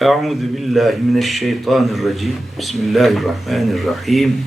Euzu billahi mineşşeytanirracim. Bismillahirrahmanirrahim.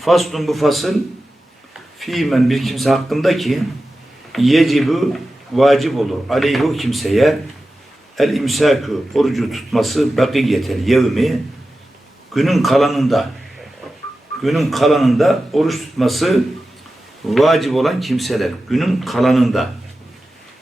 Faslun bu fasıl fiimen bir kimse hakkında ki yecibu vacip olur. Aleyhi o kimseye el imsaku orucu tutması bakiyetel yevmi günün kalanında günün kalanında oruç tutması vacip olan kimseler günün kalanında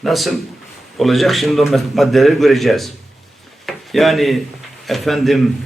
nasıl olacak şimdi o maddeleri göreceğiz. Yani efendim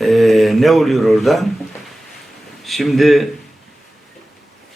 eee, ne oluyor orada? Şimdi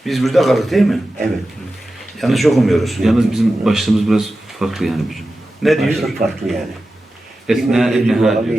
biz burada kaldık değil mi? Evet. Yanlış okumuyoruz. Yalnız bizim başlığımız biraz farklı yani bizim. Ne Başlık diyor? farklı yani. Esna nehar diyor.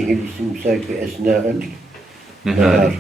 Nehar.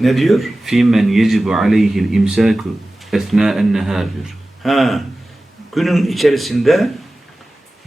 Ne diyor? Fîmen yecibu aleyhil imsâku esnâ en nehar diyor. Ha, günün içerisinde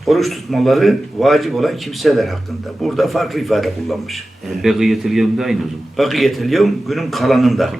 oruç tutmaları vacip olan kimseler hakkında. Burada farklı ifade kullanmış. Begiyetil yevm de aynı o zaman. Bakiyetel yevm günün kalanında. Kalan.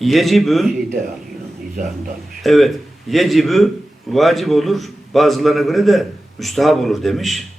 Yecibü Şeyde alıyor, izahında almış. evet yecibü vacip olur. Bazılarına göre de müstahap olur demiş.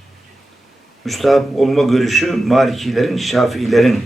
Müstahap olma görüşü Malikilerin, Şafiilerin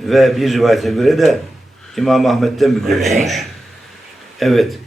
ve bir rivayete göre de İmam Ahmet'ten bir görüşmüş. Evet.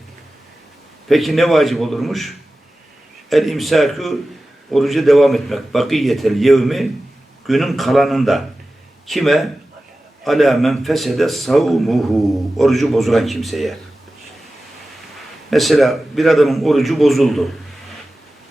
Peki ne vacip olurmuş? El imsaku oruca devam etmek. Bakiyetel yevmi günün kalanında. Kime? Ala men fesede savmuhu. Orucu bozulan kimseye. Mesela bir adamın orucu bozuldu.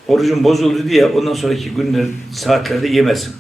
Orucun bozuldu diye ondan sonraki günler saatlerde yemesin.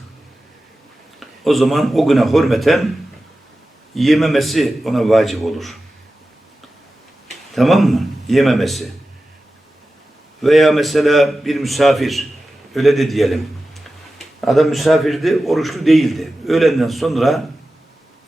O zaman o güne hürmeten yememesi ona vacip olur. Tamam mı? Yememesi. Veya mesela bir misafir, öyle de diyelim. Adam misafirdi, oruçlu değildi. Öğlenden sonra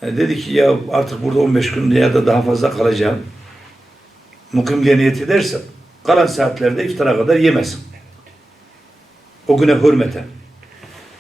e, dedi ki ya artık burada 15 gün ya da daha fazla kalacağım. Mukimliğe niyet ederse kalan saatlerde iftara kadar yemesin. O güne hürmeten.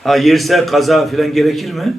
Ha yerse kaza filan gerekir mi?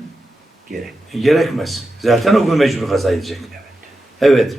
Gerek. E, Gerekmez. Zaten o gün mecbur kaza edecek. Evet.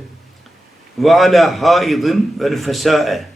Ve ala haidin ve nüfesae.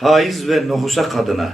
Haiz ve nuhusa kadına.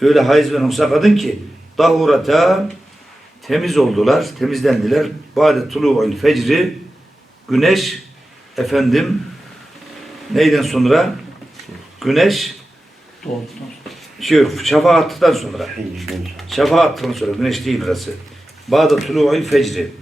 Öyle haiz ve nuhusa kadın ki dahurata temiz oldular, temizlendiler. Bade tulu'ul fecri güneş efendim neyden sonra? Güneş şey, şafak attıktan sonra. Hicrden sonra. Güneş değil burası. Bağda tulu'il fecri.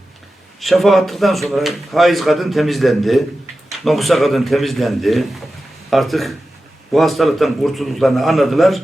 Şafak attıktan sonra haiz kadın temizlendi. Nokusa kadın temizlendi. Artık bu hastalıktan kurtulduklarını anladılar.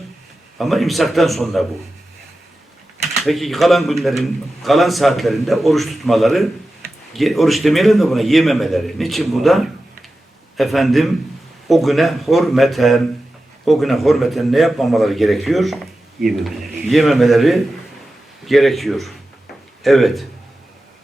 Ama imsaktan sonra bu. Peki kalan günlerin, kalan saatlerinde oruç tutmaları, oruç demeyelim de buna yememeleri. Niçin bu da? Efendim o güne hürmeten, o güne hürmeten ne yapmamaları gerekiyor? Yememeleri. yememeleri gerekiyor. Evet.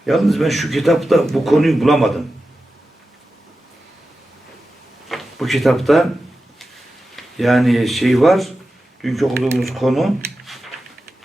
Yalnız ben şu kitapta bu konuyu bulamadım. Bu kitapta yani şey var, dünkü okuduğumuz konu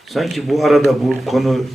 sanki bu arada bu konu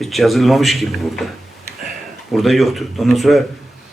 hiç yazılmamış gibi burada. Burada yoktur. Ondan sonra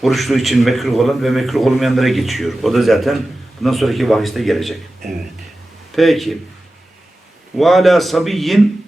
oruçlu için mekruh olan ve mekruh olmayanlara geçiyor. O da zaten bundan sonraki vahiste gelecek. Evet. Peki. Ve ala sabiyyin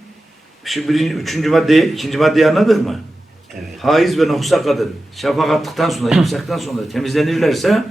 birinci, üçüncü madde, ikinci maddeyi anladık mı? Evet. Haiz ve noksa kadın şafak attıktan sonra, imsaktan sonra temizlenirlerse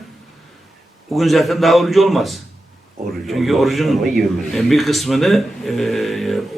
o gün zaten daha orucu olmaz. Orucu Çünkü orucun e, bir kısmını e,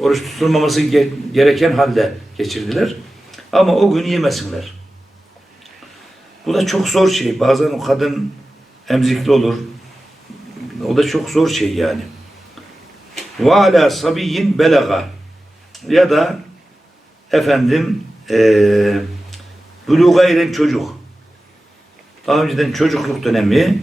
oruç tutulmaması ge- gereken halde geçirdiler. Ama o gün yemesinler. Bu da çok zor şey. Bazen o kadın emzikli olur. O da çok zor şey yani. Ve ala sabiyyin belaga ya da efendim eee buluğa eren çocuk. Daha önceden çocukluk dönemi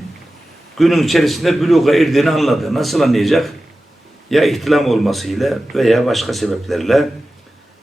günün içerisinde buluğa erdiğini anladı. Nasıl anlayacak? Ya ihtilam olmasıyla veya başka sebeplerle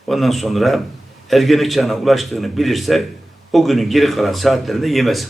ondan sonra ergenlik çağına ulaştığını bilirse o günün geri kalan saatlerinde yemesin.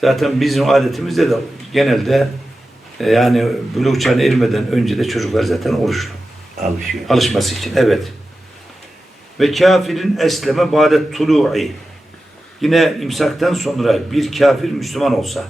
Zaten bizim adetimizde de genelde e, yani buluğ çağına ermeden önce de çocuklar zaten oruçlu. Alışıyor. Alışması için. Evet. Ve kafirin esleme badet tulu'i. Yine imsaktan sonra bir kafir Müslüman olsa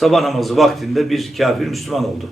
sabah namazı vaktinde bir kafir Müslüman oldu.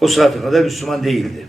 O saate kadar Müslüman değildi.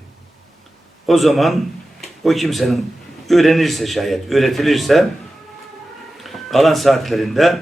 O zaman o kimsenin öğrenirse şayet, öğretilirse kalan saatlerinde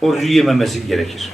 orucu yememesi gerekir.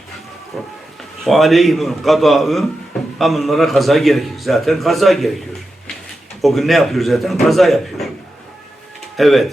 O aleyhimul kada'ı amınlara kaza gerekir. Zaten kaza gerekiyor. O gün ne yapıyor zaten? Kaza yapıyor. Evet.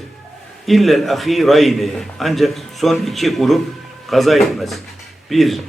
İllel ahirayni. Ancak son iki grup kaza etmez. Bir,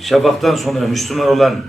şafaktan sonra Müslüman olan,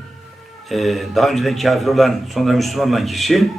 e, daha önceden kafir olan, sonra Müslüman olan kişi,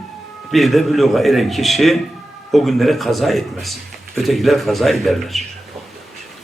bir de buluğa eren kişi o günlere kaza etmez. Ötekiler kaza ederler.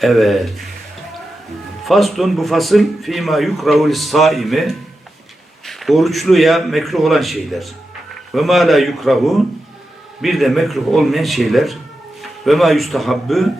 Evet. Faslun bu fasıl fîmâ yukrahu saimi oruçluya mekruh olan şeyler. Ve mâ la yukrahu bir de mekruh olmayan şeyler. Ve mâ yustahabbü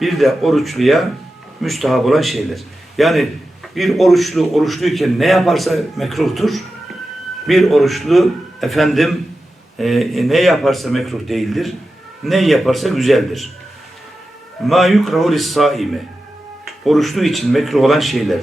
bir de oruçluya müstahap olan şeyler. Yani bir oruçlu oruçluyken ne yaparsa mekruhtur. Bir oruçlu efendim e, ne yaparsa mekruh değildir. Ne yaparsa güzeldir. Ma yukrahu lis-saimi oruçlu için mekruh olan şeyler.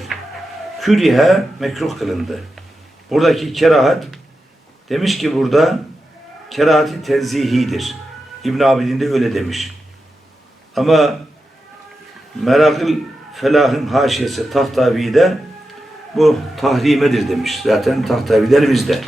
Kürihe mekruh kılındı. Buradaki kerahat demiş ki burada kerahati tenzihidir. İbn Abidin de öyle demiş. Ama Merakıl Felah'ın haşiyesi Tahtavi'de bu tahrimedir demiş. Zaten Tahtavilerimizde.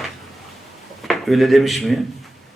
Öyle demiş mi?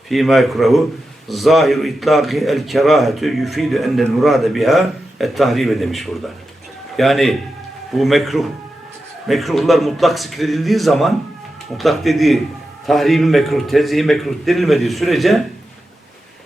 Fîmâ yukrahu zahiru itlâki el kerahetü yufidu ennel murade biha et tahribe demiş burada. Yani bu mekruh mekruhlar mutlak zikredildiği zaman mutlak dediği tahrimi mekruh, tenzihi mekruh denilmediği sürece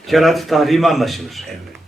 kerahati tahrimi anlaşılır. Evet.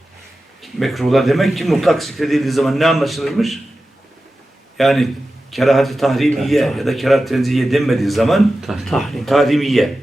Mekruhlar demek ki mutlak zikredildiği zaman ne anlaşılırmış? Yani kerahati tahrimiye ya da kerahat tenzihiye denmediği zaman Tahrim. tahrimiye.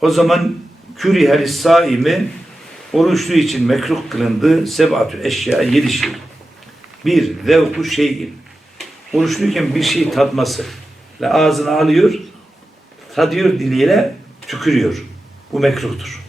O zaman kürihel saimi oruçlu için mekruh kılındı. Sebatü eşya yedi şey. Bir, zevku şeyin. Oruçluyken bir şey tatması. Ve ağzına alıyor, tadıyor diliyle tükürüyor. Bu mekruhtur.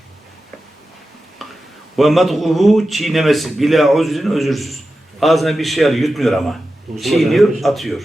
Ve madguhu çiğnemesi. Bila uzrin özürsüz. Ağzına bir şey alıyor, yutmuyor ama. Çiğniyor, atıyor.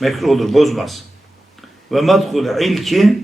Mekruh olur, bozmaz. Ve madgul ilki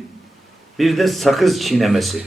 bir de sakız çiğnemesi.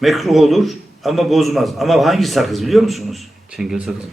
Mekruh olur ama bozmaz. Ama hangi sakız biliyor musunuz? Çengel sakız.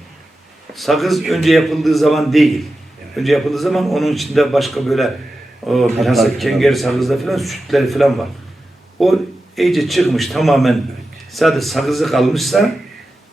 Sakız önce yapıldığı zaman değil. Önce yapıldığı zaman onun içinde başka böyle o kenger sakızda falan sütleri falan var. O iyice çıkmış tamamen sadece sakızı kalmışsa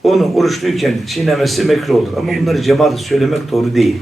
onu oruçluyken çiğnemesi mekruh olur. Ama bunları cemaate söylemek doğru değil.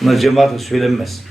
Bunlar cemaate söylenmez.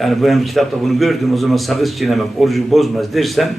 Yani benim kitapta bunu gördüm o zaman sakız çiğnemek orucu bozmaz dersen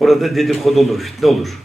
orada dedikodu olur, fitne olur.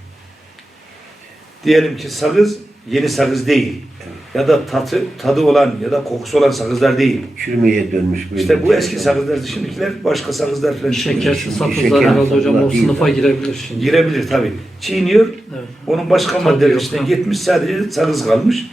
Diyelim ki sakız yeni sakız değil. Ya da tadı, tadı olan ya da kokusu olan sakızlar değil. Çürümeye dönmüş böyle. İşte bu eski şey. sakızlar şimdikiler başka sakızlar falan. Şekersiz sakızlar Şeker herhalde hocam o değil. sınıfa girebilir şimdi. Girebilir tabi. Çiğniyor, Evet. onun başka maddeler içine gitmiş, sadece sakız kalmış.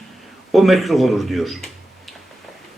O mekruh olur diyor.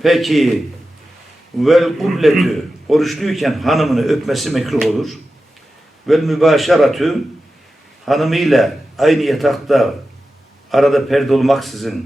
Peki, vel kubletü, oruçluyken hanımını öpmesi mekruh olur. Vel mübaşaratü, hanımıyla aynı yatakta arada perde olmaksızın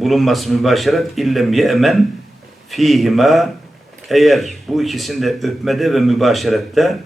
bulunması mübaşeret illem yemen fihima eğer bu ikisinde öpmede ve mübaşerette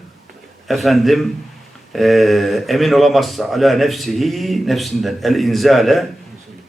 efendim e, emin olamazsa ala nefsihi nefsinden el inzale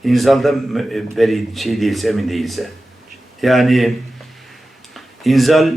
inzaldan mü- beri şey değilse emin değilse yani inzal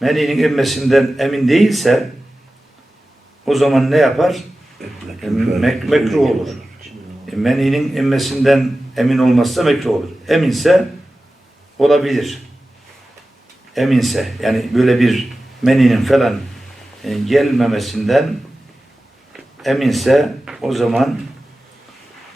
meninin emmesinden emin değilse o zaman ne yapar? E, mek- mekruh olur. E, meninin emmesinden emin olmazsa mekruh olur. Eminse olabilir. Eminse yani böyle bir meninin falan e, gelmemesinden eminse o zaman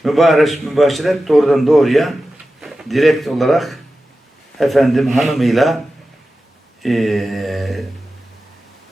mübarek mübaşiret doğrudan doğruya direkt olarak efendim hanımıyla e,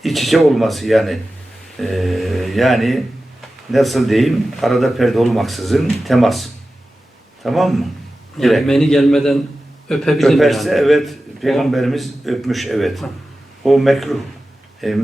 iç içe olması yani e, yani nasıl diyeyim arada perde olmaksızın temas. Tamam mı? Yani Direkt. meni gelmeden öpebilir Öperse yani. evet peygamberimiz öpmüş evet. O mekruh.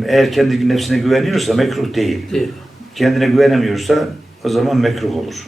Eğer kendi nefsine güveniyorsa mekruh değil. Değil. Kendine güvenemiyorsa o zaman mekruh olur.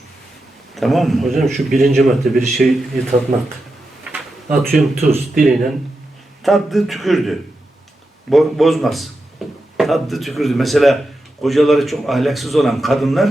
Tamam mı? Hocam şu birinci madde bir şeyi tatmak. Atıyorum tuz diliyle Tatlı tükürdü. Bo- bozmaz. tadı tükürdü. Mesela kocaları çok ahlaksız olan kadınlar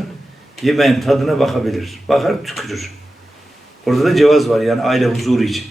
yemeğin tadına bakabilir. Bakar tükürür. Orada da cevaz var yani aile huzuru için.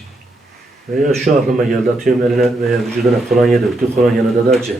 Veya şu aklıma geldi atıyorum eline veya vücuduna kolonya döktü. Kolonyanı da da acı.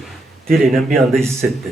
Diliyle bir anda hissetti.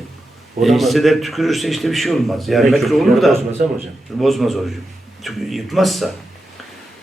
O E, hisseder tükürürse işte bir şey olmaz. Yani Mekruh, olur da bozmaz ama hocam. bozmaz orucu. Çünkü yutmazsa.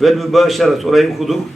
Ve mübaşaret orayı okuduk.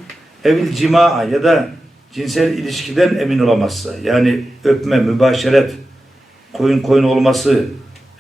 Evil cimaa ya da cinsel ilişkiden emin olamazsa. Yani öpme, mübaşeret, koyun koyun olması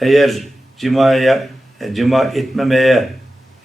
eğer cimaya, e, cima etmemeye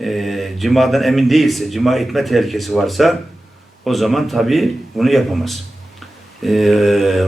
e, cimadan emin değilse, cima etme tehlikesi varsa o zaman tabii bunu yapamaz. E,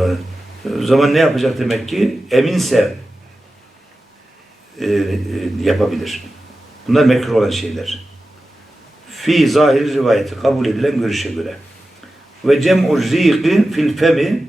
o zaman ne yapacak demek ki? Eminse e, e, yapabilir. Bunlar mekruh olan şeyler. Fi zahir rivayeti kabul edilen görüşe göre. Ve cem'u zîqi fil femi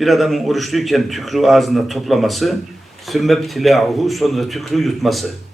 bir adamın oruçluyken tükrü ağzında toplaması sümmebtilâuhu sonra tükrü yutması.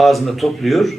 Ağzında topluyor.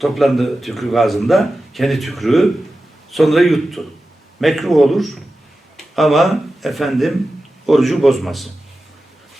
Toplandı tükrük ağzında. Kendi tükrüğü sonra yuttu. Mekruh olur ama efendim orucu bozmaz.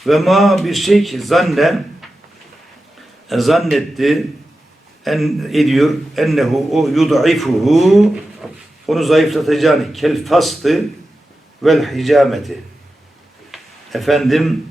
Ve ma bir şey ki zanne zannetti en ediyor ennehu o yud'ifuhu onu zayıflatacağını kel fastı vel hicameti efendim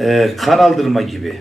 e, kan aldırma gibi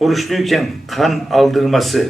oruçluyken kan aldırması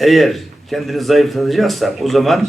eğer kendini zayıflatacaksa o zaman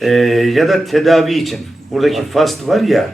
e, ya da tedavi için buradaki fast var ya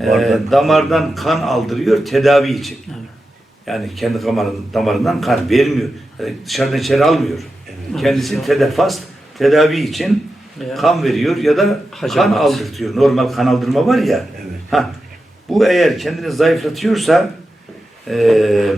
Evet. e, damardan kan aldırıyor tedavi için. Yani kendi damarın, damarından kan vermiyor. Yani dışarıdan içeri almıyor. Evet. Kendisi tedafast tedavi için Veya kan veriyor ya da kan Hacamat. aldırtıyor. Normal kan aldırma var ya. Evet. Ha, bu eğer kendini zayıflatıyorsa e,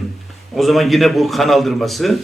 o zaman yine bu kan aldırması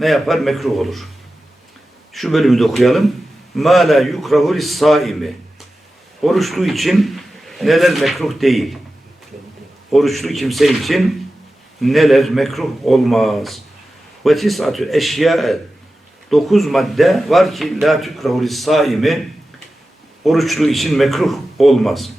ne yapar? Mekruh olur. Şu bölümü de okuyalım. Ma la yukrahu lis-saimi. Oruçlu için neler mekruh değil. Oruçlu kimse için neler mekruh olmaz. Ve tis'atü eşya dokuz madde var ki la tukrahu lis-saimi oruçlu için mekruh olmaz.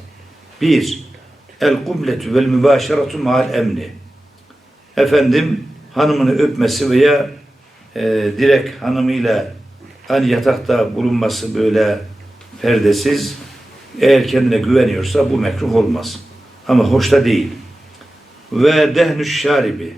Bir, el kubletu vel mübaşeratu ma'al emni. Efendim hanımını öpmesi veya e, direkt hanımıyla hani yatakta bulunması böyle perdesiz eğer kendine güveniyorsa bu mekruh olmaz. Ama hoşta değil. Ve dehnüş şaribi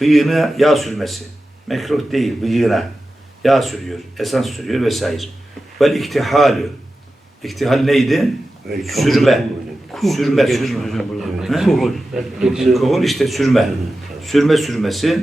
bıyığına yağ sürmesi. Mekruh değil bıyığına yağ sürüyor, esans sürüyor vesaire. Vel iktihalü. İktihal neydi? Sürme. Uzun Sürme, sürme. hocam burada. He? Kuhul. Kuhul işte sürme. Sürme sürmesi.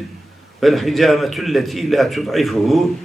Vel hicametülleti la tud'ifuhu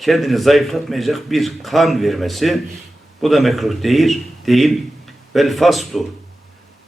kendini zayıflatmayacak bir kan vermesi. Bu da mekruh değil. Değil. Vel fastu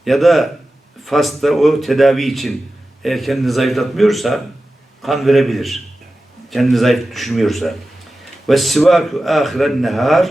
ya da fasta o tedavi için eğer kendini zayıflatmıyorsa kan verebilir. Kendini zayıf düşünmüyorsa. Ve sivaku ahiren nehar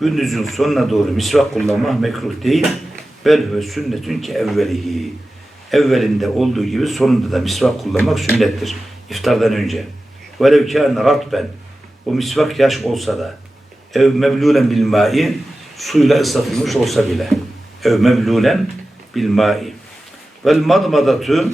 gündüzün sonuna doğru misvak kullanmak mekruh değil. Bel ve sünnetün ki evvelihi. Evvelinde olduğu gibi sonunda da misvak kullanmak sünnettir. İftardan önce. Velev kâne ratben. O misvak yaş olsa da. Ev mevlulen bil mai. Suyla ıslatılmış olsa bile. Ev mevlulen bil mai. Vel madmadatu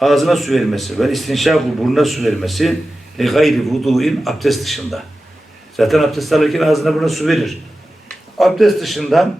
ağzına su vermesi. Vel istinşaku burnuna su vermesi. Li gayri vudu'in abdest dışında. Zaten abdest alırken ağzına burnuna su verir. Abdest dışında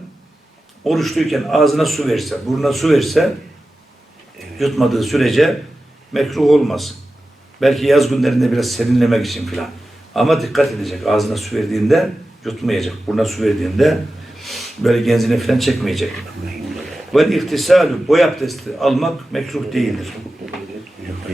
oruçluyken ağzına su verse, burnuna su verse yutmadığı sürece mekruh olmaz. Belki yaz günlerinde biraz serinlemek için filan. Ama dikkat edecek. Ağzına su verdiğinde yutmayacak. Burnuna su verdiğinde böyle genzine filan çekmeyecek. Ve ihtisalü boy abdesti almak mekruh değildir.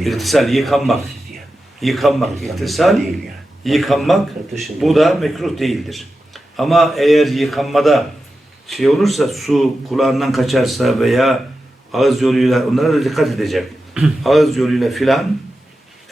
İhtisal yıkanmak. Yıkanmak, yani. yıkanmak bu da mekruh değildir. Ama eğer yıkanmada şey olursa su kulağından kaçarsa veya ağız yoluyla onlara da dikkat edecek. ağız yoluyla filan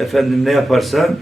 efendim ne yaparsa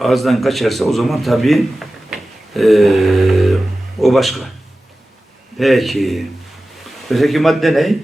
ağızdan kaçarsa o zaman tabii eee, o başka. Peki. Öteki madde ne?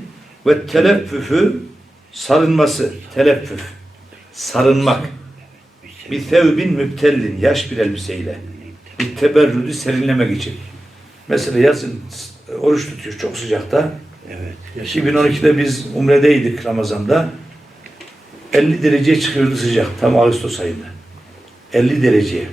Ve teleffüfü sarınması. Teleffüf. Sarınmak. Bir tevbin müptellin. Yaş bir elbiseyle. Bir teberrüdü serinlemek için. Mesela yazın oruç tutuyor çok sıcakta. Evet. 2012'de biz Umre'deydik Ramazan'da. 50 dereceye çıkıyordu sıcak tam Ağustos ayında. 50 dereceye.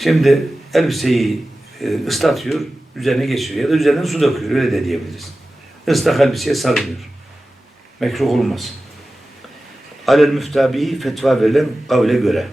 Şimdi elbiseyi e, ıslatıyor, üzerine geçiriyor ya da üzerine su döküyor öyle de diyebiliriz. Islak elbiseye sarılıyor. Mekruh olmaz. Alel müftabihi fetva verilen kavle göre.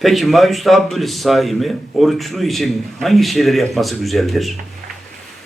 Peki ma yustahabbül saimi oruçlu için hangi şeyleri yapması güzeldir?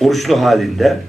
Oruçlu halinde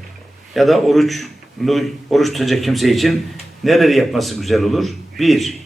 ya da oruçlu oruç tutacak kimse için neleri yapması güzel olur? Bir,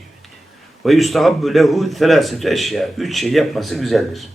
ve yustahabbu lehu thelâsetü eşya. Üç şey yapması güzeldir.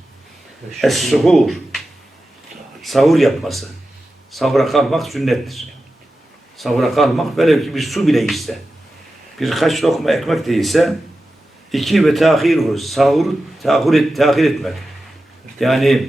Es-suhur. Sahur yapması. Sahura kalkmak sünnettir. Sahura kalkmak velev ki bir su bile içse, birkaç lokma ekmek de yese, iki ve tahiruhu. Sahuru tahir, et, tahir etmek. Yani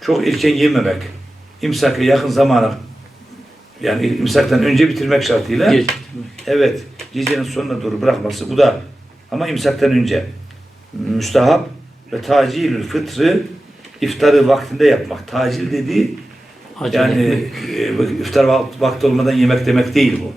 çok erken yememek. İmsaka yakın zamana yani imsaktan önce bitirmek şartıyla Geç. Evet, gecenin sonuna doğru bırakması bu da ama imsaktan önce müstahap ve tacilül fıtrı iftarı vaktinde yapmak. Tacil dediği Acele yani e, iftar vak- vakti olmadan yemek demek değil bu.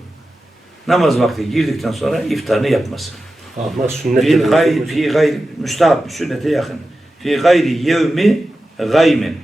Namaz vakti girdikten sonra iftarını yapması. Ama sünnet Fi de- gayri, fi gayri, müstahap, sünnete yakın. Fi gayri yevmi gaymin.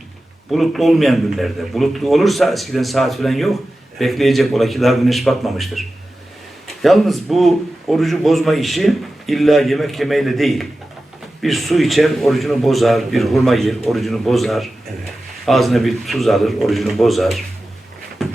Bulutlu olmayan günlerde. Bulutlu olursa eskiden saat falan yok. Bekleyecek ola ki daha güneş batmamıştır. Yalnız bu orucu bozma işi illa yemek yemeyle değil. Bir su içer, orucunu bozar. Bir hurma yer, orucunu bozar. Ağzına bir tuz alır, orucunu bozar.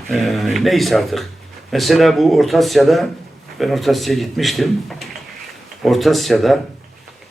Ee, neyse artık. Mesela bu Orta Asya'da, ben Orta Asya'ya gitmiştim. Orta Asya'da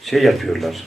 şey yapıyorlar.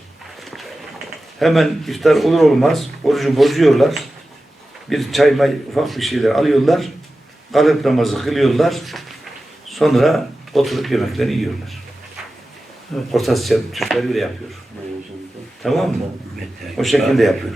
Hemen iftar olur olmaz orucu bozuyorlar. Bir çay may ufak bir şeyler alıyorlar. Kalıp namazı kılıyorlar. Sonra oturup yemeklerini yiyorlar. Evet. Orta Asya Türkleri öyle yapıyor. Tamam mı? O şekilde yapıyor.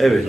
Evet.